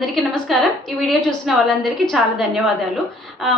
అందరికీ నమస్కారం. ఈ వీడియో చూసిన వాళ్ళందరికీ చాలా ధన్యవాదాలు.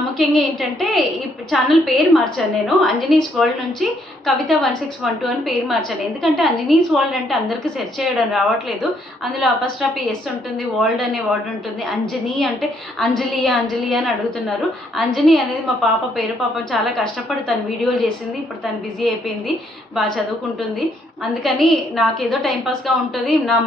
ముఖ్యంగా ఏంటంటే ఈ ఛానల్ పేరు మార్చాను నేను. అంజనీస్ వరల్డ్ నుంచి Kavitha one six one two అని పేరు మార్చాను. ఎందుకంటే అంజనీస్ వరల్డ్ అంటే అందరికీ సెర్చ్ చేయడం రావట్లేదు. అందులో అపస్ట్రాపి ఎస్ ఉంటుంది వరల్డ్ అనే వర్డ్ ఉంటుంది. అంజనీ అంటే అంజలియా అంజలియా అని అడుగుతున్నారు. అంజని అనేది మా పాప పేరు. పాప చాలా కష్టపడి తను వీడియోలు చేసింది. ఇప్పుడు తను బిజీ అయిపోయింది. బాగా చదువుకుంటుంది. అందుకని నాకేదో టైంపాస్గా ఉంటుంది. నా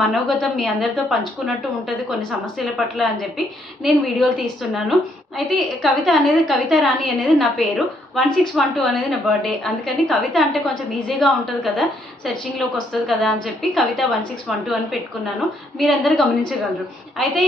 మనోగతం మీ అందరితో పంచుకున్నట్టు ఉంటుంది. కొన్ని సమస్యల పట్ల అని చెప్పి నేను వీడియోలు తీస్తున్నాను. అయితే కవిత అనేది కవిత రాణి అనేది నా పేరు. వన్ సిక్స్ వన్ టూ అనేది నా బర్త్డే. అందుకని కవిత అంటే కొంచెం ఈజీగా ఉంటుంది కదా సెర్చింగ్లోకి వస్తుంది కదా అని చెప్పి Kavitha one six one two అని పెట్టుకున్నాను. మీరందరూ గమనించగలరు. అయితే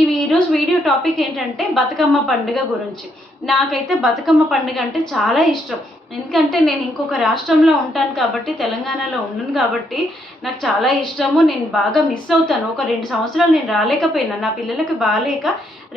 ఈ ఈరోజు వీడియో టాపిక్ ఏంటంటే బతుకమ్మ పండుగ గురించి. నాకైతే బతుకమ్మ పండుగ అంటే చాలా ఇష్టం. ఎందుకంటే నేను ఇంకొక రాష్ట్రంలో ఉంటాను కాబట్టి తెలంగాణలో ఉండను కాబట్టి నాకు చాలా ఇష్టము. నేను బాగా మిస్ అవుతాను. ఒక రెండు సంవత్సరాలు నేను రాలేకపోయినా. నా పిల్లలకి బాగాలేక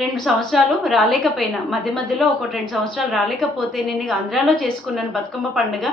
రెండు సంవత్సరాలు రాలేకపోయినా. మధ్య మధ్యలో ఒక రెండు సంవత్సరాలు రాలేకపోతే నేను ఆంధ్రాలో చేసుకున్నాను బతుకమ్మ పండుగ.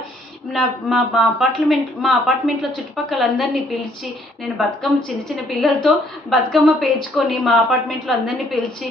నా మా మా అపార్ట్మెంట్ మా అపార్ట్మెంట్లో చుట్టుపక్కలందరినీ పిలిచి నేను బతుకమ్మ చిన్న చిన్న పిల్లలతో బతుకమ్మ పేర్చుకొని మా అపార్ట్మెంట్లో అందరినీ పిలిచి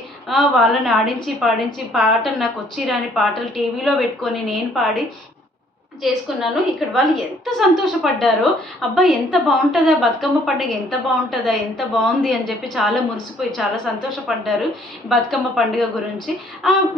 వాళ్ళని ఆడించి పాడించి పాటలు నాకు వచ్చి రాని పాటలు టీవీలో పెట్టుకొని నేను పాడి చేసుకున్నాను. ఇక్కడ వాళ్ళు ఎంత సంతోషపడ్డారో అబ్బా ఎంత బాగుంటుందా బతుకమ్మ పండుగ ఎంత బాగుంటుందా ఎంత బాగుంది అని చెప్పి చాలా మురిసిపోయి చాలా సంతోషపడ్డారు బతుకమ్మ పండుగ గురించి.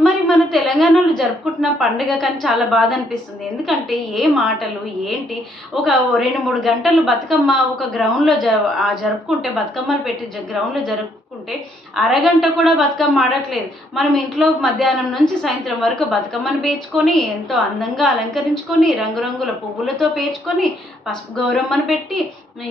మరి మన తెలంగాణలో జరుపుకుంటున్న పండుగ కానీ చాలా బాధ అనిపిస్తుంది. ఎందుకంటే ఏ మాటలు ఏంటి? ఒక రెండు మూడు గంటలు బతుకమ్మ ఒక గ్రౌండ్లో జ జరుపుకుంటే బతుకమ్మలు పెట్టి గ్రౌండ్లో జరుపు జరుపుకుంటే అరగంట కూడా బతుకమ్మ ఆడట్లేదు. మనం ఇంట్లో మధ్యాహ్నం నుంచి సాయంత్రం వరకు బతుకమ్మను పేర్చుకొని ఎంతో అందంగా అలంకరించుకొని రంగురంగుల పువ్వులతో పేర్చుకొని పసుపు గౌరమ్మను పెట్టి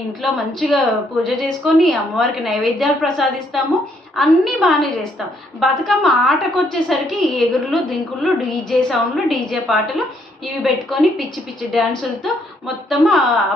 ఇంట్లో మంచిగా పూజ చేసుకొని అమ్మవారికి నైవేద్యాలు ప్రసాదిస్తాము. అన్నీ బాగానే చేస్తాం. బతుకమ్మ ఆటకు వచ్చేసరికి ఎగురులు దింకులు డీజే సౌండ్లు డీజే పాటలు ఇవి పెట్టుకొని పిచ్చి పిచ్చి డ్యాన్సులతో మొత్తం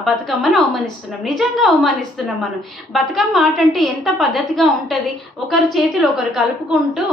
బతుకమ్మను అవమానిస్తున్నాం. నిజంగా అవమానిస్తున్నాం మనం. బతుకమ్మ ఆట అంటే ఎంత పద్ధతిగా ఉంటుంది? ఒకరు చేతిలో ఒకరు కలుపుకుంటూ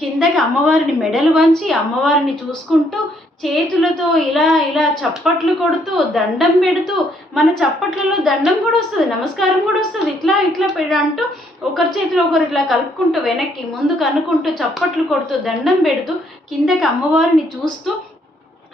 కిందకి అమ్మవారిని మెడలు వంచి అమ్మవారిని చూసుకుంటూ చేతులతో ఇలా ఇలా చప్పట్లు కొడుతూ దండం పెడుతూ మన చప్పట్లలో దండం కూడా వస్తుంది నమస్కారం కూడా వస్తుంది. ఇట్లా ఇట్లా పెడంటూ ఒకరి చేతిలో ఒకరు ఇట్లా కలుపుకుంటూ వెనక్కి ముందుకు అనుకుంటూ చప్పట్లు కొడుతూ దండం పెడుతూ కిందకి అమ్మవారిని చూస్తూ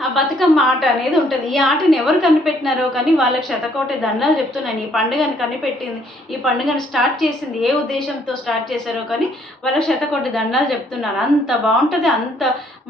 ఆ బతుకమ్మ ఆట అనేది ఉంటుంది. ఈ ఆటను ఎవరు కనిపెట్టినారో కానీ వాళ్ళకి శతకోటి దండాలు చెప్తున్నాను ఈ పండుగను కనిపెట్టింది. ఈ పండుగను స్టార్ట్ చేసింది ఏ ఉద్దేశంతో స్టార్ట్ చేశారో కానీ వాళ్ళకి శతకోటి దండాలు చెప్తున్నారు. అంత బాగుంటుంది. అంత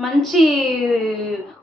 మంచి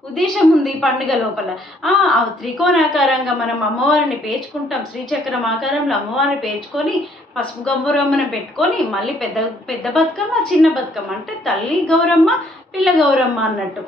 ఉద్దేశం ఉంది పండుగ లోపల. ఆ త్రికోణాకారంగా మనం అమ్మవారిని పేర్చుకుంటాం. శ్రీచక్రం ఆకారంలో అమ్మవారిని పేర్చుకొని పసుపు గౌరమ్మను పెట్టుకొని మళ్ళీ పెద్ద పెద్ద బతుకమ్మ చిన్న బతుకమ్మ అంటే తల్లి గౌరమ్మ పిల్ల గౌరమ్మ అన్నట్టు.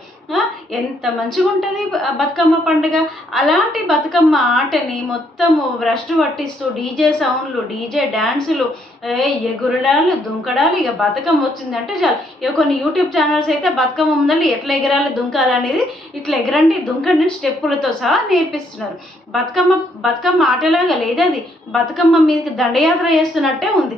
ఎంత మంచిగా ఉంటుంది బతుకమ్మ పండుగ. అలాంటి బతుకమ్మ ఆటని మొత్తము భ్రష్టు పట్టిస్తూ డీజే సౌండ్లు డీజే డ్యాన్సులు ఏ, ఎగురడాలు దుంకడాలు ఇక బతుకమ్మ వచ్చిందంటే చాలు. ఇక కొన్ని యూట్యూబ్ ఛానల్స్ అయితే బతుకమ్మ ఉందండి ఎట్లా ఎగరాలి దుంకాలనేది ఇట్లా ఎగరండి దుంకండి స్టెప్పులతో సహా నేర్పిస్తున్నారు. బతుకమ్మ బతుకమ్మ ఆటలాగా లేదు అది? బతుకమ్మ మీదకి దండయాత్ర చేస్తున్నట్టే ఉంది.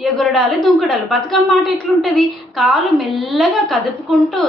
ఎగురడాలు దుంకడాలు బతుకమ్మ ఆట ఎట్లుంటుంది? కాలు మెల్లగా కదుపుకుంటూ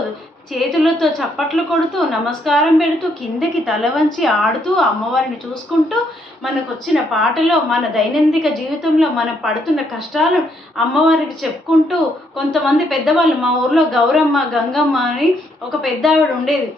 చేతులతో చప్పట్లు కొడుతూ నమస్కారం పెడుతూ కిందకి తల వంచి ఆడుతూ అమ్మవారిని చూసుకుంటూ మనకు వచ్చిన పాటలో మన దైనందిక జీవితంలో మనం పడుతున్న కష్టాలు అమ్మవారికి చెప్పుకుంటూ కొంతమంది పెద్దవాళ్ళు మా ఊర్లో గౌరమ్మ గంగమ్మ అని ఒక పెద్ద ఆవిడ ఉండేది.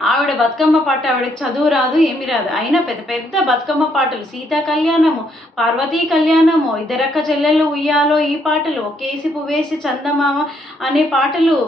ఆవిడ బతుకమ్మ పాట ఆవిడకి చదువు రాదు ఏమి రాదు. అయినా పెద్ద పెద్ద బతుకమ్మ పాటలు సీతా కళ్యాణము పార్వతీ కళ్యాణము ఇద్దరక్క చెల్లెళ్ళు ఉయ్యాలో ఈ పాటలు ఒకేసి పువ్వేసి చందమామ అనే పాటలు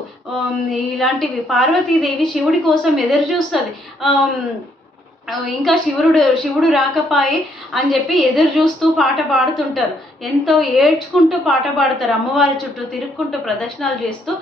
ఇలాంటివి. పార్వతీదేవి శివుడి కోసం ఎదురు చూస్తుంది. ఇంకా శివుడు శివుడు రాకపాయి అని చెప్పి ఎదురు చూస్తూ పాట పాడుతుంటారు. ఎంతో ఏడ్చుకుంటూ పాట పాడతారు. అమ్మవారి చుట్టూ తిరుక్కుంటూ ప్రదర్శనలు చేస్తూ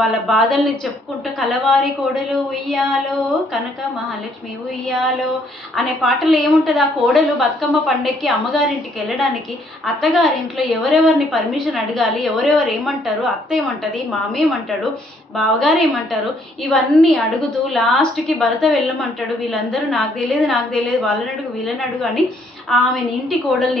వాళ్ళ బాధల్ని చెప్పుకుంటూ కలవారి కోడలు ఉయ్యాలో కనక మహాలక్ష్మి ఉయ్యాలో అనే పాటలు ఏముంటుంది? ఆ కోడలు బతుకమ్మ పండక్కి అమ్మగారింటికి వెళ్ళడానికి అత్తగారింట్లో ఎవరెవరిని పర్మిషన్ అడగాలి? ఎవరెవరు ఏమంటారు? అత్త ఏమంటది? మామేమంటాడు బావగారు ఏమంటారు? ఇవన్నీ అడుగుతూ లాస్ట్కి భరత వెళ్ళమంటాడు. వీళ్ళందరూ నాకు తెలియదు నాకు తెలియదు వాళ్ళని అడుగు వీళ్ళని అడుగు అని ఆమెను ఇంటి కోడల్ని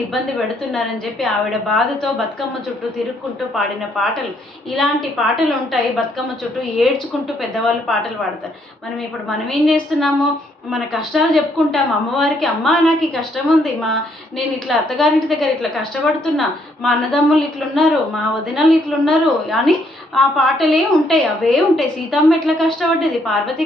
ఇబ్బంది పెడుతున్నారని చెప్పి ఆవిడ బాధతో బతుకమ్మ చుట్టూ తిరుక్కుంటూ పాడిన పాటలు. ఇలాంటి పాటలు ఉంటాయి బతుకమ్మ చుట్టూ ఏడ్చుకుంటూ పెద్దవాళ్ళు పాటలు పాడతారు. మనం ఇప్పుడు మనం ఏం చేస్తున్నాము మన కష్టాలు చెప్పుకుంటాం అమ్మవారికి అమ్మ నాకు ఈ కష్టం ఉంది మా నేను ఇట్లా అత్తగారింటి దగ్గర ఇట్లా కష్టపడుతున్నా మా అన్నదమ్ములు ఇట్లున్నారు మా వదినలు ఇట్లున్నారు అని ఆ పాటలే ఉంటాయి అవే ఉంటాయి. సీతమ్మ ఎట్లా కష్టపడ్డది? పార్వతి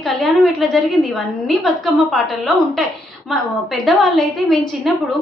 కళ్యాణం ఎట్లా జరిగింది? ఇవన్నీ బతుకమ్మ పాటల్లో ఉంటాయి. మా పెద్దవాళ్ళు అయితే మేము చిన్నప్పుడు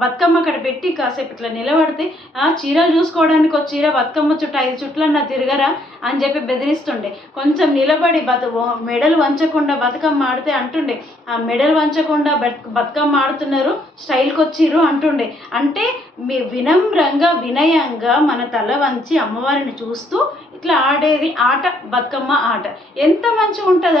బతుకమ్మ అక్కడ పెట్టి కాసేపు ఇట్లా నిలబడితే ఆ చీరలు చూసుకోవడానికి ఒక చీర బతుకమ్మ చుట్టూ ఐదు చుట్లన్నా తిరగరా? అని చెప్పి బెదిరిస్తుండే. కొంచెం నిలబడి బతు మెడలు వంచకుండా బతుకమ్మ ఆడితే అంటుండే. ఆ మెడలు వంచకుండా బత్ బతుకమ్మ ఆడుతున్నారు స్టైల్కి వచ్చిర్రు అంటుండే. అంటే మీ వినమ్రంగా వినయంగా మన తల వంచి అమ్మవారిని చూస్తూ ఇట్లా ఆడేది ఆట బతుకమ్మ ఆట. ఎంత మంచిగా ఉంటుంది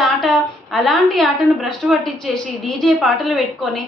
ఆట? అలాంటి ఆటను భ్రష్టు పట్టించేసి డీజే పాటలు పెట్టుకొని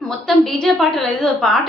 మొత్తం డీజే పాటలు ఏదో పాట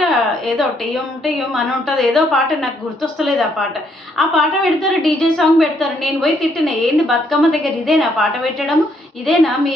ఏదో టెయ్యం టెయ్యం అని ఉంటుంది. ఏదో పాట నాకు గుర్తొస్తలేదు ఆ పాట. ఆ పాట పెడతారు డీజే సాంగ్ పెడతారు. నేను పోయి తిట్టిన ఏంది బతుకమ్మ దగ్గర ఇదేనా పాట పెట్టడం ఇదేనా మీ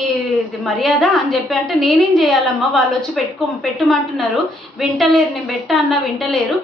మర్యాద? అని చెప్పి అంటే నేనేం చేయాలమ్మా? వాళ్ళు వచ్చి పెట్టుకో పెట్టమంటున్నారు. వింటలేరు నేను పెట్టా అన్నా వింటలేరు.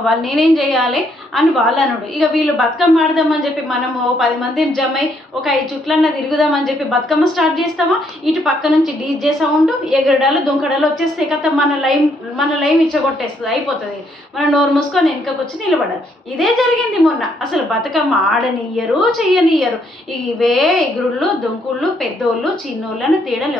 వాళ్ళు నేనేం చేయాలి? అని వాళ్ళు ఇక వీళ్ళు బతుకమ్మ ఆడదామని చెప్పి మనము పది మంది జమై ఒక ఐదు చుట్లన్నా తిరుగుదామని చెప్పి బతుకమ్మ స్టార్ట్ చేస్తామా? ఇటు పక్క నుంచి డీజే సౌండ్ ఎగరడాలు దుంకడాలు వచ్చేస్తే కథ మన లైవ్ మన లైవ్ ఇచ్చగొట్టేస్తుంది అయిపోతుంది. మన నోరు మూసుకొని వెనుకకు వచ్చి నిలబడాలి. ఇదే జరిగింది మొన్న. అసలు బతుకమ్మ ఆడనియ్యరు చెయ్యనియ్యరు ఇవే ఎగురుళ్ళు దుంకుళ్ళు పెద్దోళ్ళు చిన్నోళ్ళు అని తేడాలి.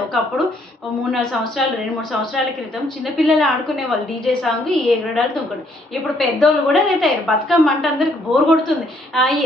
ఒకప్పుడు ఓ మూడు నాలుగు సంవత్సరాలు రెండు మూడు సంవత్సరాల క్రితం చిన్నపిల్లలు ఆడుకునే వాళ్ళు డీజే సాంగ్ ఈ ఎగరడాలు దుంకడు ఇప్పుడు పెద్దోళ్ళు కూడా అదే బతుకమ్మ అంటే అందరికి బోర్ కొడుతుంది.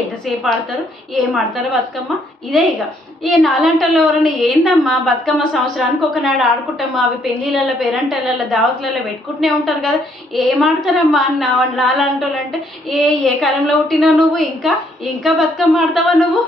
ఎంతసేపు ఆడతారు? ఏం ఆడతారు బతుకమ్మ? ఇదే ఇక. ఈ నాలంటల్లో ఎవరైనా ఏందమ్మా? బతుకమ్మ సంవత్సరానికి ఒకనాడు ఆడుకుంటాము? అవి పెళ్ళిళ్ళలో పేరంటలలో దావతులలో పెట్టుకుంటూనే ఉంటారు కదా. ఏం ఆడతారమ్మా నా నాలంటోళ్ళు అంటే ఏ ఏ కాలంలో పుట్టినా నువ్వు ఇంకా ఇంకా బతుకమ్మ ఆడతావా నువ్వు?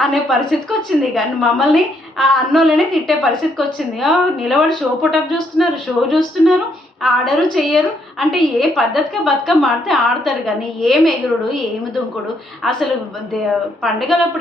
అనే పరిస్థితికి వచ్చింది ఇక. మమ్మల్ని ఆ అన్నోళ్ళనే తిట్టే పరిస్థితికి వచ్చింది. నిలబడి షో పుటప్ చూస్తున్నారు షో చూస్తున్నారు. ఆడరు చెయ్యరు. అంటే ఏ పద్ధతిగా బతుకమ్మ ఆడితే ఆడతారు కానీ ఏం ఎగురుడు ఏమి దుంకుడు? అసలు దే-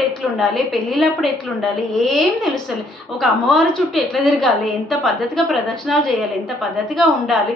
ఎట్లుండాలి పెళ్ళిళ్ళప్పుడు ఎట్లుండాలి ఏం తెలుస్తుంది ఒక అమ్మవారి చుట్టూ ఎట్లా తిరగాలి ఎంత పద్ధతిగా ప్రదర్శనలు చేయాలి ఎంత పద్ధతిగా ఉండాలి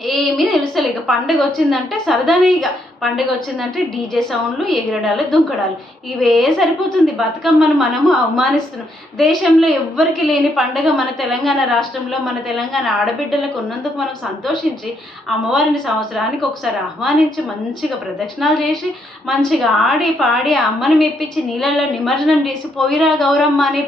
ఏమీ తెలుస్తలే. ఇక పండుగ వచ్చిందంటే సరదానే ఇక. పండుగ వచ్చిందంటే డీజే సౌండ్లు ఎగిరడాలు దుంకడాలు. ఇవే సరిపోతుంది. బతుకమ్మను మనము అవమానిస్తున్నాం. దేశంలో ఎవ్వరికి లేని పండుగ మన తెలంగాణ రాష్ట్రంలో మన తెలంగాణ ఆడబిడ్డలకు ఉన్నందుకు మనం సంతోషించి అమ్మవారిని సంవత్సరానికి ఒకసారి ఆహ్వానించి మంచిగా ప్రదక్షిణాలు చేసి మంచిగా ఆడి పాడి ఆ అమ్మని మెప్పించి నీళ్ళల్లో నిమజ్జనం చేసి పోయిరా గౌరమ్మ అనే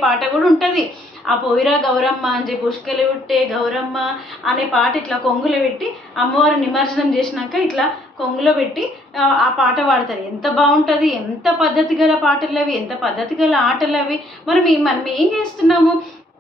పాట కూడా ఉంటుంది. ఆ పోయిరా గౌరమ్మ అని చెప్పి పుష్కలు విట్టే గౌరమ్మ అనే పాట ఇట్లా కొంగులో పెట్టి అమ్మవారు నిమజ్జనం చేసినాక ఇట్లా కొంగులో పెట్టి ఆ, పాట పాడతారు. ఎంత బాగుంటుంది ఎంత పద్ధతి గల పాటలు అవి ఎంత పద్ధతి గల ఆటలు అవి మనం ఈ- మనం ఏం చేస్తున్నాము?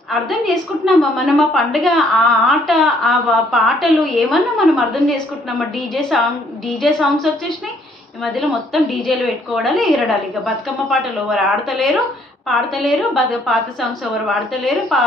అర్థం చేసుకుంటున్నామా? మనం ఆ పండుగ ఆ ఆట ఆ పాటలు ఏమన్నా మనం అర్థం చేసుకుంటున్నామా? డీజే సాంగ్ డీజే సాంగ్స్ వచ్చేసినాయి. ఈ మధ్యలో మొత్తం డీజేలు పెట్టుకోవడాలి ఎగరడాలి ఇక బతుకమ్మ పాటలు ఎవరు ఆడతలేరు. పాడతలేరు బత పాత సాంగ్స్ ఎవరు పాడతలేరు పా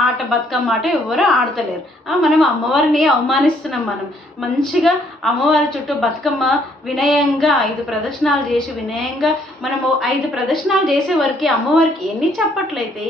ఆట బతుకమ్మ ఆట ఎవరు ఆడతలేరు. మనం అమ్మవారిని అవమానిస్తున్నాం మనం. మంచిగా అమ్మవారి చుట్టూ బతుకమ్మ వినయంగా ఐదు ప్రదర్శనాలు చేసి వినయంగా మనము ఐదు ప్రదర్శనాలు చేసే వరకు అమ్మవారికి ఎన్ని చప్పట్లయితే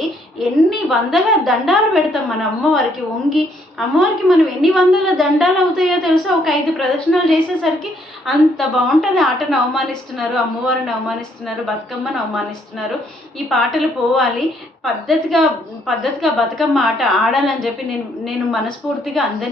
ఎన్ని వందల దండాలు పెడతాం మన అమ్మవారికి వంగి అమ్మవారికి మనం ఎన్ని వందల దండాలు అవుతాయో తెలుసా? ఒక ఐదు ప్రదర్శనలు చేసేసరికి అంత బాగుంటుంది. ఆటను అవమానిస్తున్నారు అమ్మవారిని అవమానిస్తున్నారు బతుకమ్మను అవమానిస్తున్నారు. ఈ పా పాటలు పోవాలి. పద్ధతిగా పద్ధతిగా బతుకమ్మ ఆట ఆడాలని చెప్పి నేను నేను మనస్ఫూర్తిగా అందరినీ